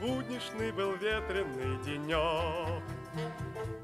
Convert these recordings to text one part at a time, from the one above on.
Ясный был ветреный денек,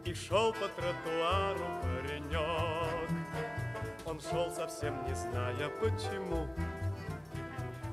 И шел по тротуару паренек. Он шел совсем не зная почему.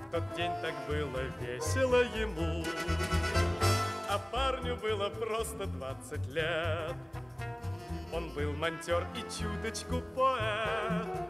В тот день так было весело ему. А парню было просто 20 лет. Он был монтер и чуточку поэт.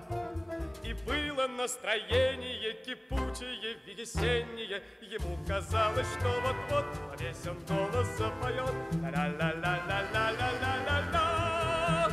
Было настроение кипучее, весеннее. Ему казалось, что вот-вот во весь он голос запоет. Ла-ла-ла-ла-ла-ла-ла-ла-ла.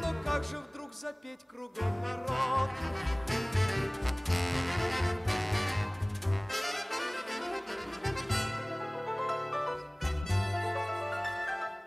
Но как же вдруг запеть кругом народ?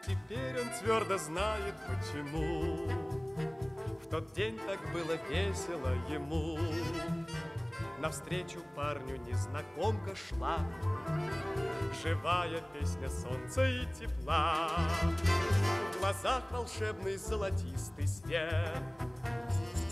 Теперь он твердо знает, почему В тот день так было весело ему Навстречу парню незнакомка шла. Живая песня солнца и тепла В глазах волшебный золотистый свет.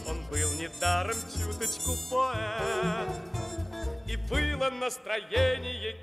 Он был недаром чуточку поэт и было настроение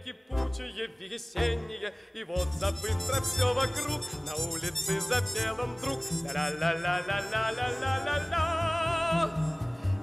кипучее, весеннее И вот, забыв про все вокруг На улице запел он вдруг Ла-ла-ла-ла-ла-ла-ла-ла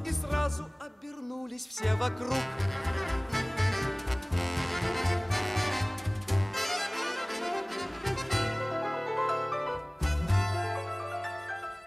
И сразу обернулись все вокруг.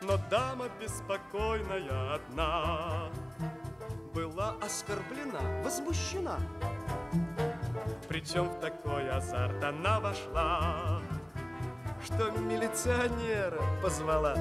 Но дама беспокойная одна была оскорблена, возмущена. Причем в такой азарт она вошла, что милиционера позвала.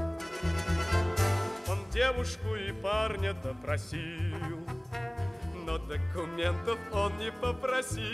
Он девушку и парня допросил, но документов он не попросил.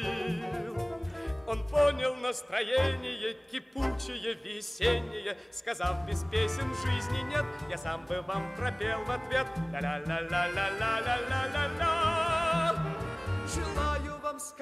Он понял настроение кипучее, весеннее, Сказав, без песен жизни нет, Я сам бы вам пропел в ответ Ла-ла-ла-ла-ла-ла-ла-ла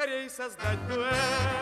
скорей создать дуэт